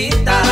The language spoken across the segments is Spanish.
visitar.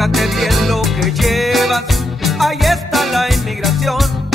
Fíjate bien lo que llevas, ahí está la inmigración.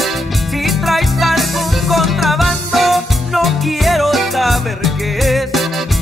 Si traes algún contrabando, no quiero saber qué es.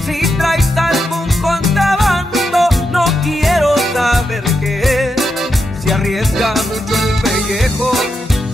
Si traes algún contrabando, no quiero saber qué es. Si arriesga mucho el pellejo,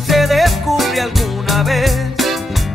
se descubre alguna vez.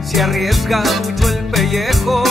Si arriesga mucho el pellejo,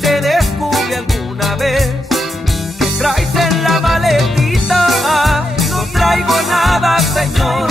se descubre alguna vez. ¿Qué traes traigo nada, señor.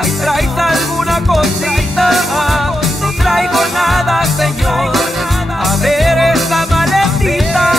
Ahí traes alguna cosita. No traigo nada, señor. A ver esa maletita.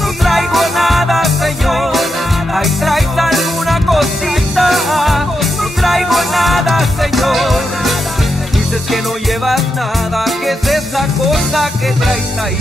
No traigo nada, señor. Ahí traes alguna cosita. No traigo nada, señor. Dices que no llevas nada, ¿qué es esa cosa que traes ahí?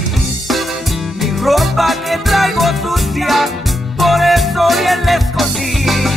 Mi ropa que traigo sucia, por eso bien la escondí.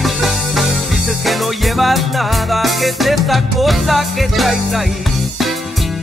Dices que no llevas nada, ¿qué es esa cosa que traes ahí?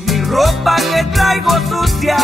Mi ropa que traigo sucia,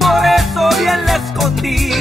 por eso bien la escondí.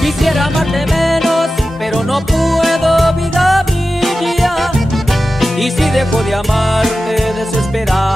Quisiera amarte menos, pero no puedo, vida mía. Y si dejo de amarte, desesperada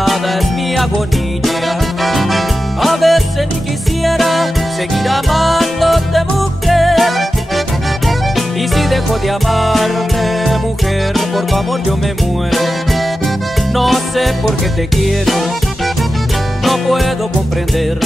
A veces ni quisiera seguir amándote, mujer. Y si dejo de amarte, mujer, por tu amor yo me muero. No sé por qué te quiero, no puedo comprender.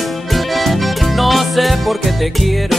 No sé por qué te quiero,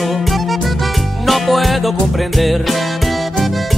no puedo comprender.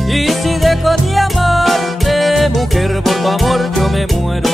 Y si dejo de amarte, mujer, por tu amor yo me muero.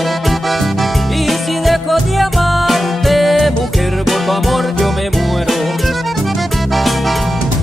Y si dejo de amarte, mujer, por tu amor yo me muero.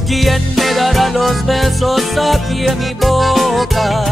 ¿Quién me dará los besos aquí en mi boca?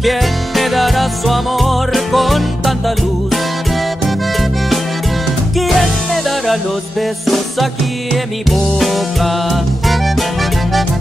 ¿Quién me dará su amor con tanta luz? ¿Quién me dará los besos aquí en mi boca?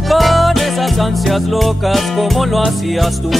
Con esas ansias locas como lo hacías tú.